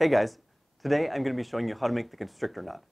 Hey guys, today I'm going to be showing you how to make the constrictor knot.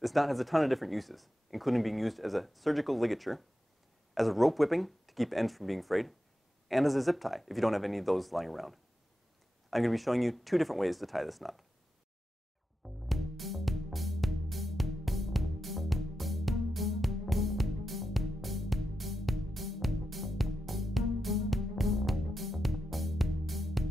This knot has a ton of different uses, including being used as a surgical ligature, as a rope whipping to keep ends from being frayed, and as a zip tie if you don't have any of those lying around. I'm going to be showing you two different ways to tie this knot.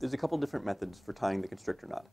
There's a couple different methods for tying the constrictor knot.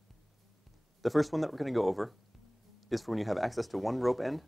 The first one that we're going to go over is for when you have access to one rope end,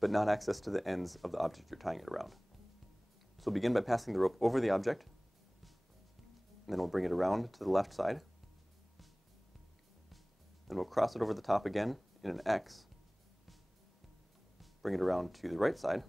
but not access to the ends of the object you're tying it around. So we'll begin by passing the rope over the object, and then we'll bring it around to the left side. Then we'll cross it over the top again in an X, bring it around to the right side.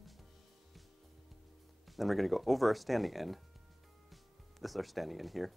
Then we're going to go over our standing end. This is our standing end here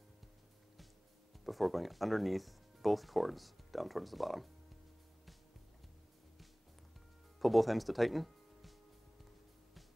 before going underneath both cords down towards the bottom. Pull both ends to tighten.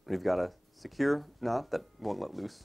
We've got a secure knot that won't let loose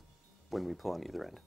when we pull on either end.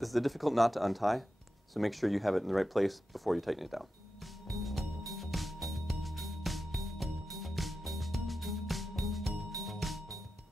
This is a difficult knot to untie, so make sure you have it in the right place before you tighten it down.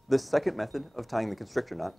This second method of tying the constrictor knot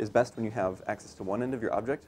is best when you have access to one end of your object,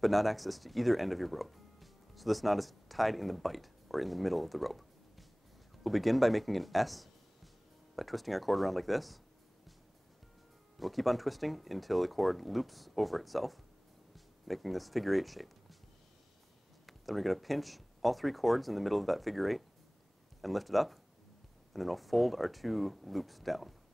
but not access to either end of your rope. So this knot is tied in the bight, or in the middle of the rope. We'll begin by making an S by twisting our cord around like this. We'll keep on twisting until the cord loops over itself, making this figure eight shape. Then we're going to pinch all three cords in the middle of that figure eight and lift it up, and then we'll fold our two loops down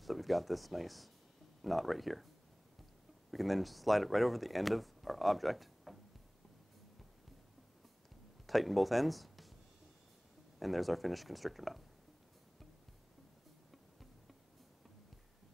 so that we've got this nice knot right here. We can then slide it right over the end of our object, tighten both ends, and there's our finished constrictor knot.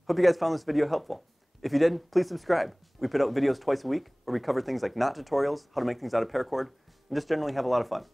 Hope you guys found this video helpful. If you did, please subscribe. We put out videos twice a week where we cover things like knot tutorials, how to make things out of paracord, and just generally have a lot of fun.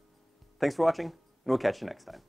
Thanks for watching, and we'll catch you next time.